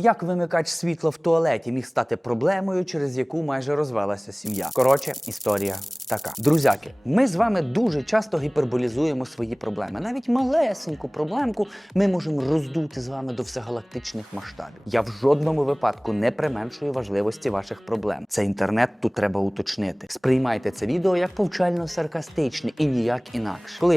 Як вимикач світла в туалеті міг стати проблемою, через яку майже розвелася сім'я? Коротше, історія така. Друзяки, ми з вами дуже часто гіперболізуємо свої проблеми. Навіть малесеньку проблемку ми можемо роздути з вами до всегалактичних масштабів. Я в жодному випадку не применшую важливості ваших проблем. Це інтернет, тут треба уточнити. Сприймайте це відео як повчально-саркастичне і ніяк інакше. Коли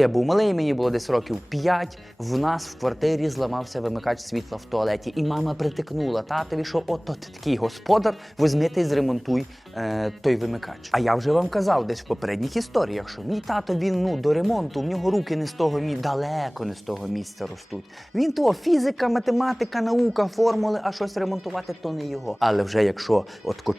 я був малий, мені було десь років 5, в нас в квартирі зламався вимикач світла в туалеті, і мама притикнула татові, що ти такий господар, візьми ти зремонтуй е, той вимикач. А я вже вам казав десь в попередніх історіях, що мій тато він ну до ремонту, в нього руки не з того мі далеко не з того місця ростуть. Він то фізика, математика, наука, формули, а щось ремонтувати то не його. Але вже якщо от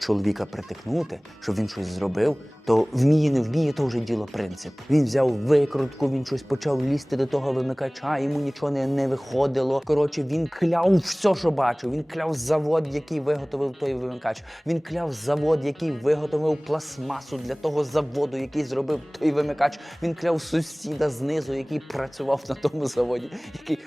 чоловіка притикнути, щоб він щось зробив, то вміє, не вміє, то вже діло принцип. Він взяв викрутку, він щось почав лізти до того вимикача, йому нічого не, не виходило. Коротше, він кляв все, що бачив. Він кляв завод, який виготовив той вимикач. Він кляв завод, який виготовив пластмасу для того заводу, який зробив той вимикач. Він кляв сусіда знизу, який працював на тому заводі, який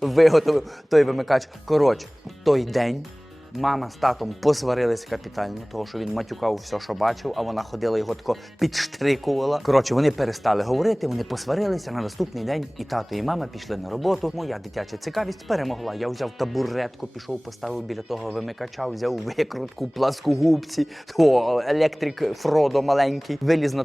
виготовив той вимикач. Коротше, той день. Мама з татом посварилися капітально, того що він матюкав все, що бачив, а вона ходила його тако підштрикувала. Коротше, вони перестали говорити, вони посварилися на наступний день. І тато, і мама пішли на роботу. Моя дитяча цікавість перемогла. Я взяв табуретку, пішов, поставив біля того вимикача, взяв викрутку, пласкогубці, то електрик Фродо маленький, виліз на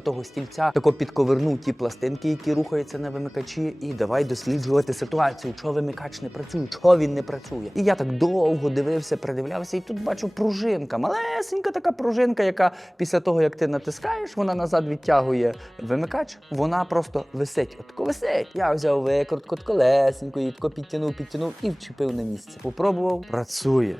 того стільця, тако підковернув ті пластинки, які рухаються на вимикачі, і давай досліджувати ситуацію, чого вимикач не працює, чого він не працює. І я так довго дивився, придивлявся, і тут бачу пружинка, малесенька така пружинка, яка після того, як ти натискаєш, вона назад відтягує вимикач, вона просто висить. Отко висить. Я взяв викрутку, тако лесенько, і тако підтягнув, підтягнув і вчепив на місце. Попробував, працює.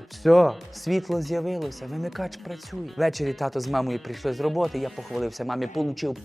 Все, світло з'явилося, вимикач працює. Ввечері тато з мамою прийшли з роботи, я похвалився мамі, получив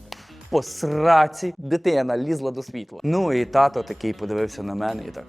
по сраці дитина лізла до світла. Ну і тато такий подивився на мене і так.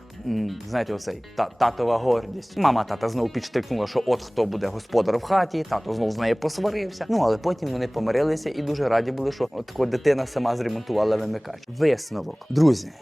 знаєте, оцей та, татова гордість. Мама тата знову підштрикнула, що от хто буде господар в хаті, тато знов з нею посварився. Ну але потім вони помирилися і дуже раді були, що от дитина сама зремонтувала вимикач. Висновок. Друзі,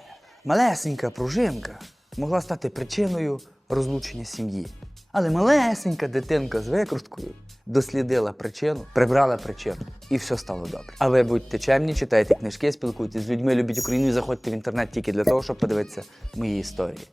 малесенька пружинка могла стати причиною розлучення сім'ї. Але малесенька дитинка з викруткою дослідила причину, прибрала причину, і все стало добре. А ви будьте чемні, читайте книжки, спілкуйтесь з людьми, любіть Україну і заходьте в інтернет тільки для того, щоб подивитися мої історії.